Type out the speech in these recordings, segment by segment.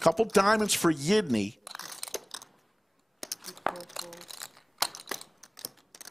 Couple diamonds for Yidney.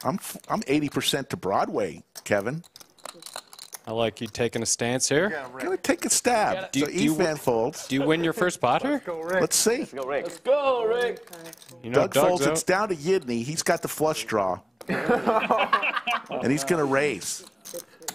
I'm f- I'm 80% to Broadway, Kevin. I like you taking a stance here. Gonna take a stab. Do you- so do you- Ethan folds. Do you win your first pot here? Let's see. Go, Rick. Let's go, Rick. You know, Doug Doug's folds. out. It's down to Yidney. He's got the flush draw, and he's gonna raise.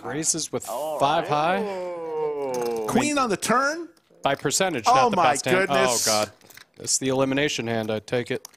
Races with five high oh. Queen on the turn. By percentage. Oh, not the my best hand. Oh, goodness. Oh god, it's the elimination hand. I take it.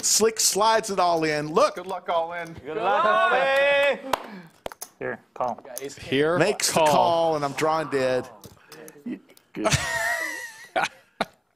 Slick slides it all in. Look, Good luck all in. Good luck, Bobby. Here, call. Here, makes the call, and I'm drawing dead.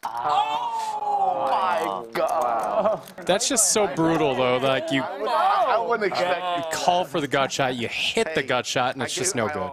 oh, My God. That's just so brutal, though. Like you I wouldn't expect call for the gut shot, you hit the gut shot, and it's just no good.